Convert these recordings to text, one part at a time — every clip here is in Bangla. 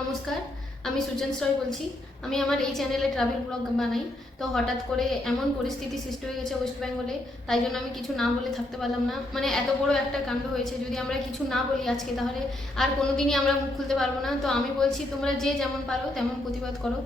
নমস্কার, আমি সুজন রয় বলছি। আমি আমার এই চ্যানেলে ট্রাভেল ব্লগ বানাই। তো হঠাৎ করে এমন পরিস্থিতি সৃষ্টি হয়ে গেছে ওয়েস্ট বেঙ্গলে তাই জন্য আমি কিছু না বলে থাকতে পারলাম না। মানে এত বড় একটা কাণ্ড হয়েছে, যদি আমরা কিছু না বলি আজকে তাহলে আর কোনোদিনই আমরা মুখ খুলতে পারব না। তো আমি বলছি, তোমরা যে যেমন পারো তেমন প্রতিবাদ করো।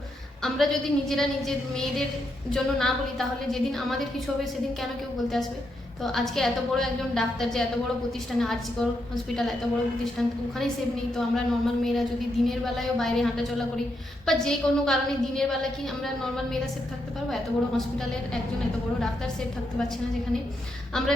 আমরা যদি নিজেরা নিজের মেয়েদের জন্য না বলি, তাহলে যেদিন আমাদের কিছু হবে, সেদিন কেন কেউ বলতে আসবে? তো আজকে এত বড় একজন ডাক্তার যে এত বড় প্রতিষ্ঠানে আর্জিকর হসপিটাল এত বড় প্রতিষ্ঠান ওখানে সেভ নেই। তো আমরা নর্মাল মেয়েরা যদি দিনের বেলায়ও বাইরে হাঁটাচলা করি বা যে কোনো কারণে দিনের বেলা কি আমরা নর্মাল মেয়েরা সেভ থাকতে পারব? এত বড় হসপিটালের একজন এত বড় ডাক্তার সেভ থাকতে পারছে না যেখানে। আমরা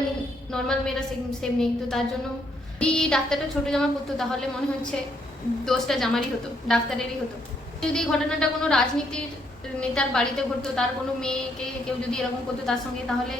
নর্মাল মেয়েরা সেভ নেই। তো তার জন্য এই ডাক্তারটা ছোটো জামা পরতো, তাহলে মনে হচ্ছে দোষটা জামারই হতো, ডাক্তারেরই হতো। যদি ঘটনাটা কোনো রাজনীতির নেতার বাড়িতে ঘটতো, তার কোনো মেয়েকে কেউ যদি এরকম করতো তার সঙ্গে, তাহলে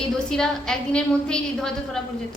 এই দোষীরা একদিনের মধ্যেই হয়তো ধরা পড়ে যেত।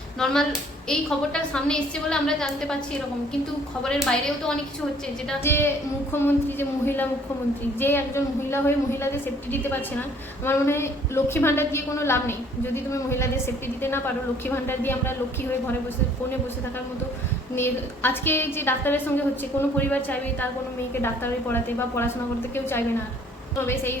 নর্মাল এই খবরটা সামনে এসছে বলে আমরা জানতে পারছি এরকম, কিন্তু খবরের বাইরেও তো অনেক কিছু হচ্ছে। যেটা যে মুখ্যমন্ত্রী, যে মহিলা মুখ্যমন্ত্রী, যে একজন মহিলা হয়ে মহিলাদের সেফটি দিতে পারছে না, আমার মনে হয় লক্ষ্মী ভাণ্ডার দিয়ে কোনো লাভ নেই। যদি তুমি মহিলাদের সেফটি দিতে না পারো, লক্ষ্মী ভাণ্ডার দিয়ে আমরা লক্ষ্মী হয়ে ঘরে বসে, ফোনে বসে থাকার মতো নে- আজকে যে ডাক্তারের সঙ্গে হচ্ছে, কোনো পরিবার চাইবে তার কোনো মেয়েকে ডাক্তারি পড়াতে বা পড়াশোনা করতে কেউ চাইবে না। হবে সেই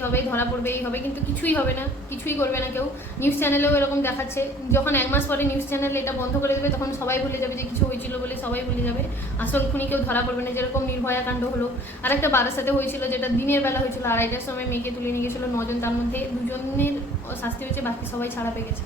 হবে, ধরা পড়বে, এই হবে, কিন্তু কিছুই হবে না, কিছুই করবে না কেউ। নিউজ চ্যানেলেও এরকম দেখাচ্ছে, যখন এক মাস পরে নিউজ চ্যানেল এটা বন্ধ করে দেবে, তখন সবাই ভুলে যাবে যে কিছু হয়েছিল বলে সবাই ভুলে যাবে। আসল খুনি কেউ ধরা পড়বে না, যেরকম নির্ভয়া কাণ্ড হলো। আর একটা সাথে হয়েছিল, যেটা দিনের বেলা হয়েছিল, আড়াইটার সময় মেয়েকে তুলে নিয়ে গেছিল নজন, তার মধ্যে দুজনের শাস্তি হয়েছে, বাকি সবাই ছাড়া পেয়ে গেছে।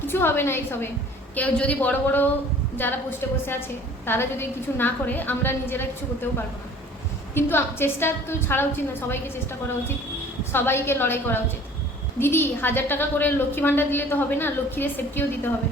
কিছু হবে না এই সবে। কেউ যদি বড় বড় যারা পোস্টে বসে আছে, তারা যদি কিছু না করে, আমরা নিজেরা কিছু করতেও পারব না। কিন্তু চেষ্টা তো ছাড়া উচিত না, সবাইকে চেষ্টা করা উচিত, সবাইকে লড়াই করা উচিত। দিদি, হাজার টাকা করে লক্ষ্মী ভাণ্ডার দিলে তো হবে না, লক্ষ্মীর সেফটিও দিতে হবে।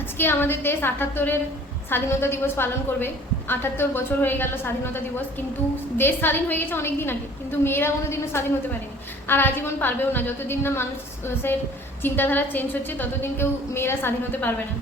আজকে আমাদের দেশ আটাত্তরের স্বাধীনতা দিবস পালন করবে। আটাত্তর বছর হয়ে গেল স্বাধীনতা দিবস, কিন্তু দেশ স্বাধীন হয়ে গেছে অনেক দিন আগে, কিন্তু মেয়েরা কোনোদিনও স্বাধীন হতে পারেনি। আর আজীবন পারবেও না, যতদিন না মানুষের চিন্তাধারা চেঞ্জ হচ্ছে, ততদিন কেউ মেয়েরা স্বাধীন হতে পারবে না।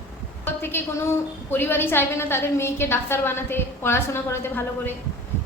থেকে কোনো পরিবারই চাইবে না তাদের মেয়েকে ডাক্তার বানাতে, পড়াশোনা করাতে ভালো করে।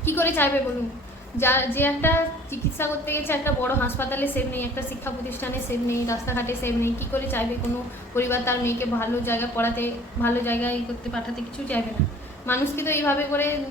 কি করে চাইবে বলুন? যা, যে একটা চিকিৎসা করতে গেছে, একটা বড় হাসপাতালে সেভ নেই, একটা শিক্ষা প্রতিষ্ঠানে সেভ নেই, রাস্তাঘাটে সেভ নেই, কী করে চাইবে কোনো পরিবার তার মেয়েকে ভালো জায়গায় পড়াতে, ভালো জায়গায় করতে পাঠাতে? কিছু চাইবে না। মানুষকে তো এইভাবে করে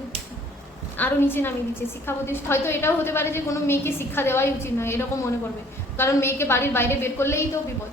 আরও নিচে নামিয়ে দিচ্ছে। শিক্ষা প্রতিষ্ঠান হয়তো এটাও হতে পারে যে কোনো মেয়েকে শিক্ষা দেওয়াই উচিত নয়, এরকম মনে করবে। কারণ মেয়েকে বাড়ির বাইরে বের করলেই তো বিপদ।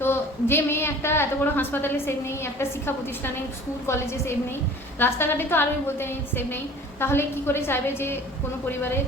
তো যে মেয়ে একটা এত বড় হাসপাতালে সেভ নেই, একটা শিক্ষা প্রতিষ্ঠানে স্কুল কলেজে সেভ নেই, রাস্তাঘাটে তো আরোই বলতে নেই সেভ নেই, তাহলে কি করে চাইবে যে কোনো পরিবারে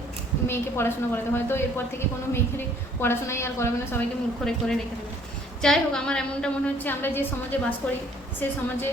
মেয়েকে পড়াশোনা করাতে হয়তো এরপর থেকে কোনো মেয়েকে পড়াশোনাই আর করাবে না, সবাইকে মূর্খ করে করে রেখে দেবে যাই হোক, আমার এমনটা মনে হচ্ছে, আমরা যে সমাজে বাস করি, সে সমাজে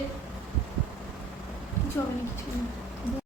কিছু হবে না কিছু না।